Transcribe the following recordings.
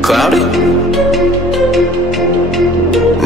Cloudy?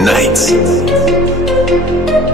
Nights.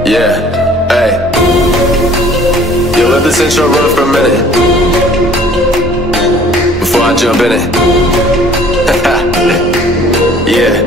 Yeah, hey. Yo, let this intro run for a minute. Before I jump in it. yeah.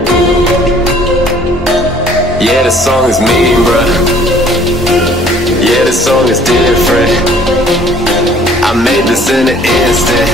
Yeah, this song is mean, bruh. Yeah, this song is different. I made this in an instant.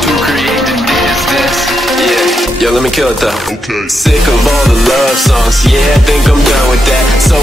To create the distance. Yeah. Yo, let me kill it though. Okay. Sick of all the love songs, yeah, I think I'm done with that. So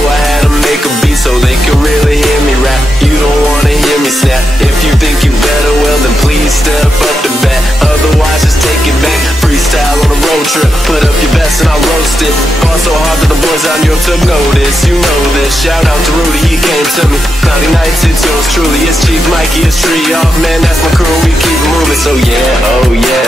hard that the boys out in Europe took notice. You know this. Shout out to Rudy, he came to me. Cloudy nights, it's yours truly. It's Chief Mikey, it's Tree Off, man. That's my crew, we keep moving. So yeah, oh yeah,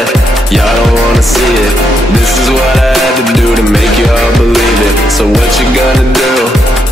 y'all don't wanna see it. This is what I had to do to make y'all believe it. So what you gonna do?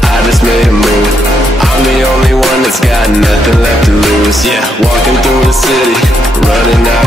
I just made a move. I'm the only one that's got nothing left to lose. Yeah, walking through the city, running out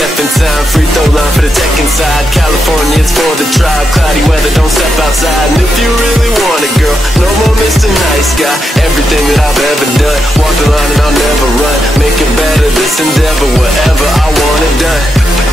step in time. Free throw line for the tech inside. California, it's for the tribe. Cloudy weather, don't step outside. And if you really want it, girl, no more Mr. Nice Guy. Everything that I've ever done, walk the line and I'll never run. Make it better, this endeavor, whatever I want it done.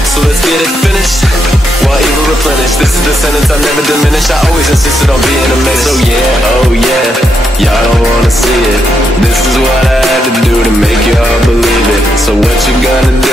So let's get it finished. While evil replenished, this is the sentence I never diminish. I always insisted on being a menace. So yeah, oh yeah, y'all don't wanna see it. This is what I had to do to make y'all believe it. So what you gonna do?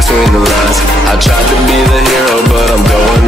Between the lines. I tried to be the hero, but I'm going